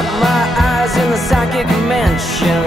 Caught my eyes in the psychic mansion.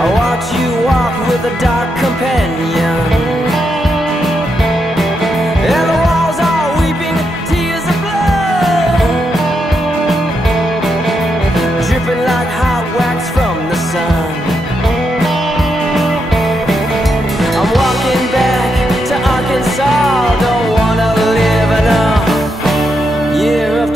I watch you walk with a dark companion.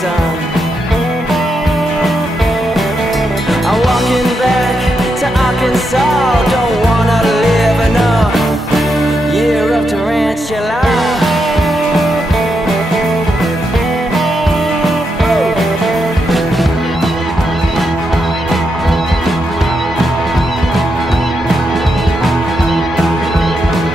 sun I'm walking back to Arkansas.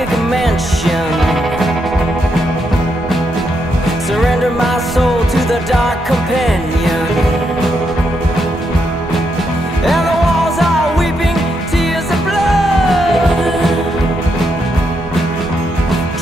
psychic mansion. Surrender my soul to the dark companion. And the walls are weeping tears of blood,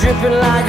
dripping like